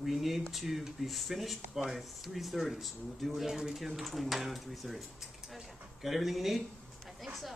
we need to be finished by 3:30, so we'll do whatever Yeah. we can between now and 3:30. Okay. Got everything you need? I think so.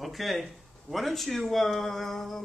Okay. Why don't you uh,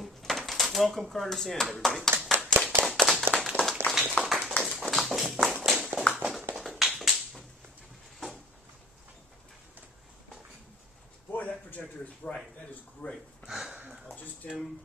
welcome Carter Sande, everybody? Boy, that projector is bright. That is great. I'll just dim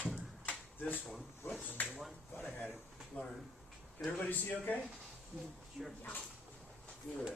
this one. Whoops, thought I had it. Learn. Can everybody see okay? Sure. Good.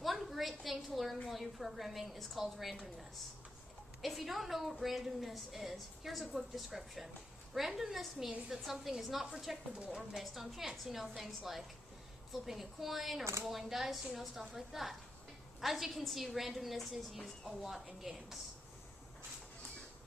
One great thing to learn while you're programming is called randomness. If you don't know what randomness is, here's a quick description. Randomness means that something is not predictable or based on chance. You know, things like flipping a coin or rolling dice, you know, stuff like that. As you can see, randomness is used a lot in games.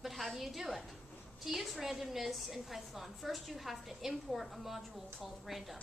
But how do you do it? To use randomness in Python, first you have to import a module called random.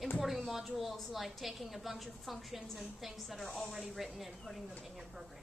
Importing a module is like taking a bunch of functions and things that are already written and putting them in your program.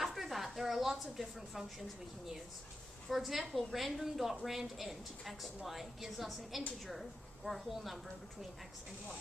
After that, there are lots of different functions we can use. For example, random.randint xy gives us an integer or a whole number between x and y.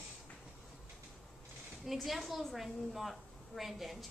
An example of random.randint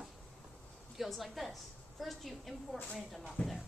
goes like this. First you import random up there.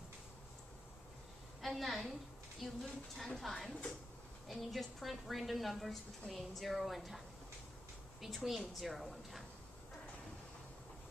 And then you loop 10 times and you just print random numbers between 0 and 10. Between 0 and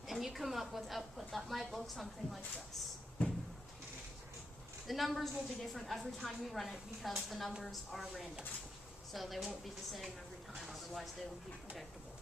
10. And you come up with output that might look something like this. The numbers will be different every time you run it because the numbers are random. So they won't be the same every time, otherwise they will be predictable.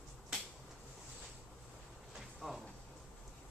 Oh.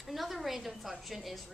Another random function is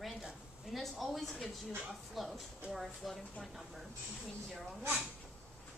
random.random, and this always gives you a float, or a floating point number, between 0 and 1.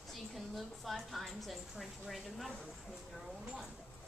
So you can loop five times and print a random number between 0 and 1.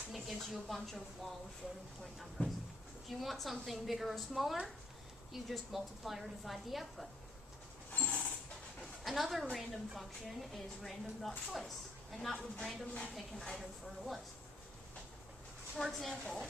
And it gives you a bunch of long floating point numbers. If you want something bigger or smaller, you just multiply or divide the output. Another random function is random.choice, and that would randomly pick an item from a list. For example,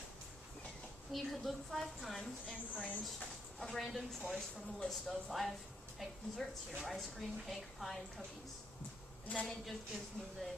you could loop five times and print a random choice from a list of I've picked desserts here: ice cream, cake, pie, and cookies. And then it just gives me the,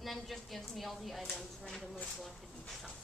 and then it just gives me all the items randomly selected each time.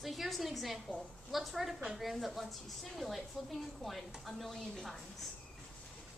So here's an example. Let's write a program that lets you simulate flipping a coin a million times.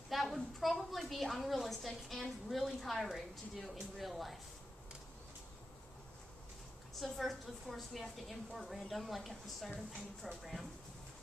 That would probably be unrealistic and really tiring to do in real life. So first, of course, we have to import random, like at the start of any program.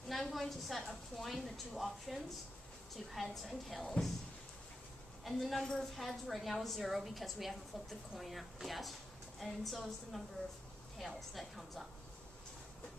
And I'm going to set a coin, the two options, to heads and tails. And the number of heads right now is zero because we haven't flipped the coin out yet. And so is the number of tails that comes up.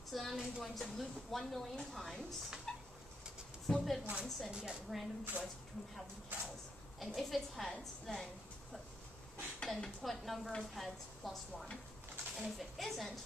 So then I'm going to loop one million times, flip it once, and get random choice between heads and tails. And if it's heads, then put, then put number of heads plus one. And if it isn't,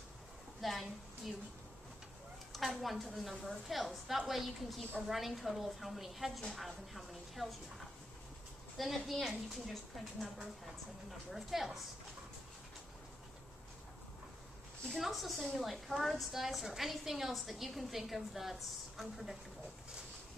then you add one to the number of tails. That way you can keep a running total of how many heads you have and how many tails you have. Then at the end, you can just print the number of heads and the number of tails. You can also simulate cards, dice, or anything else that you can think of that's unpredictable,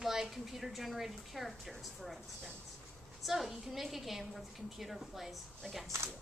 like computer-generated characters, for instance. So you can make a game where the computer plays against you.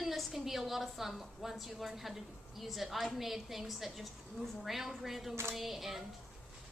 Randomness can be a lot of fun once you learn how to use it. I've made things that just move around randomly and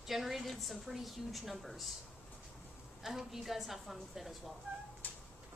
generated some pretty huge numbers. I hope you guys have fun with it as well.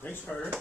Thanks, Carter.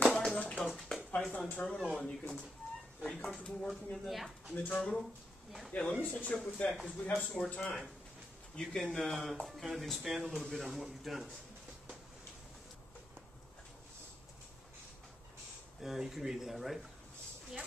Fire up the Python terminal and you can, are you comfortable working in the, Yeah. in the terminal? Yeah. Yeah, let me set you up with that because we have some more time. You can uh, kind of expand a little bit on what you've done. Uh, you can read that, right? Yeah.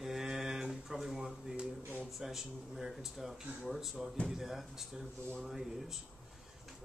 And you probably want the old-fashioned American style keyboard, so I'll give you that instead of the one I use.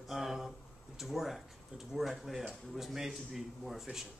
Uh, the Dvorak, the Dvorak layout. It was made to be more efficient.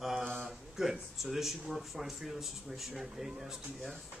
Uh, good. So this should work fine for you. Let's just make sure ASDF.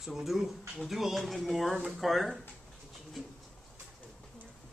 So we'll do we'll do a little bit more with Carter.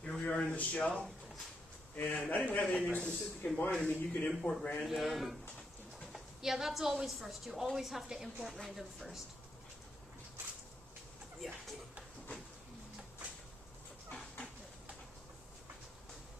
Here we are in the shell, and I didn't have anything specific in mind. I mean, you could import random. And, Yeah, that's always first. You always have to import random first. Yeah.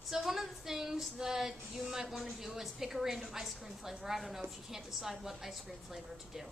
So one of the things that you might want to do is pick a random ice cream flavor. I don't know if you can't decide what ice cream flavor to do.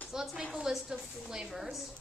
So let's make a list of flavors.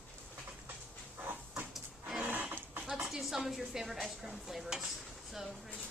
And let's do some of your favorite ice cream flavors. So raise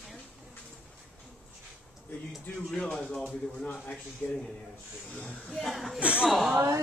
your hand. You do realize, all of you, that we're not actually getting any ice cream, right? Yeah. Aw.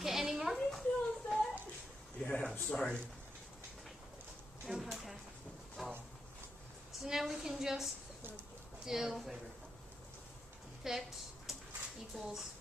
Okay, any more? Yeah, I'm sorry. No? Okay. Oh, So now we can just do flavor. picked equals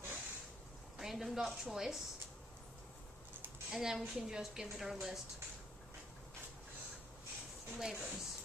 random dot choice, and then we can just give it our list flavors.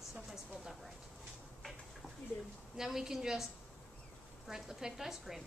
So if I spelled that right. You did. And then we can just print the picked ice cream.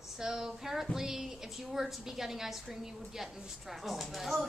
So apparently, if you were to be getting ice cream, you would get moose tracks. Oh. but Oh,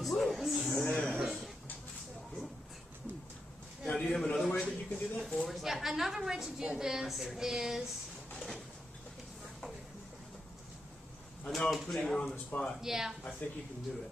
Yeah. Now, do you have another way that you can do that? Forward yeah, slash. another way to do this is I know I'm putting you on the spot. yeah. I think you can do it.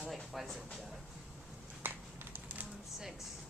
I like bicep uh, Um, six.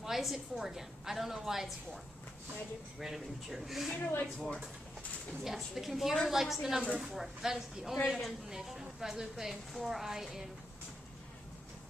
Why is it four again? I don't know why it's four. Magic. random immature. The computer likes four. Yes, the computer likes the number four. That is the only Try again. explanation. By looping four i in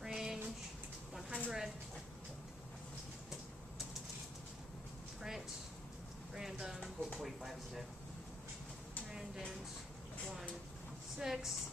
range one hundred. Print random Quote 45 is dead. random one six.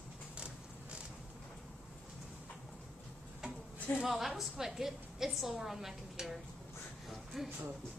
Well, that was quick. It it's slower on my computer.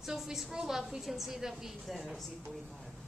So if we scroll up, we can see that we don't see 45.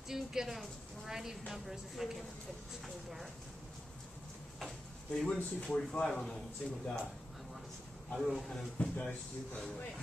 do get a variety of numbers if I can put the scroll bar. But you wouldn't see 45 on a single die. I want to see. I don't know what kind of dice you play with.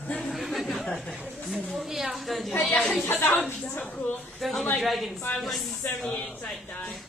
Yeah. Dungeons yeah, yeah, that would be so cool. Dungeons I'm like Dragons. 578 side die.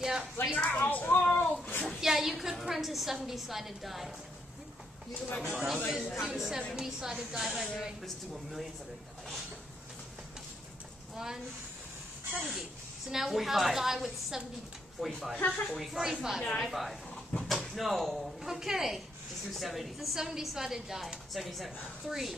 Yeah. Like, you, ow, oh, oh. yeah, you could print a 70 sided die. You could, you could do 70 sided die by doing Let's do a million something. one 70. So now we have a 45. die with 70. 45. 45. 45. 45. No. Okay, Just do 70. it's a 70 sided die. 77. Three.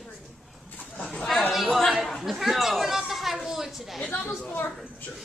Oh, Apparently, what? apparently No. we're not the high roller today. It's almost four.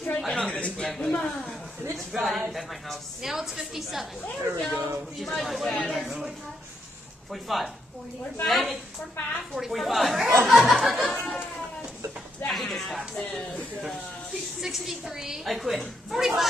Try I'm again. not gonna scramble. And it's bad five. at my house. Now it's 57. There we go. You might as well. 45. Forty-five. Forty-five. 45. 45. I think it's fast. 63. I quit. 45! uh,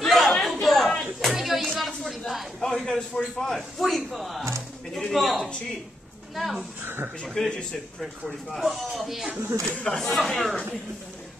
yeah. There you go, you got a 45. Oh, he got his 45. 45. And you didn't even have to cheat. No. Because you could have just said print 45. Yeah.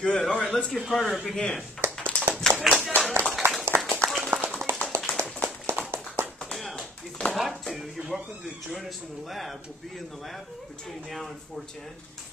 Good. All right, let's give Carter a big hand. Now, if you want to, you're welcome to join us in the lab. We'll be in the lab between now and 4:10.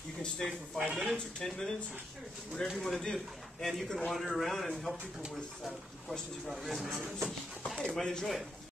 You can stay for five minutes or 10 minutes or whatever you want to do. And you can wander around and help people with uh, questions about random numbers. Hey, you might enjoy it.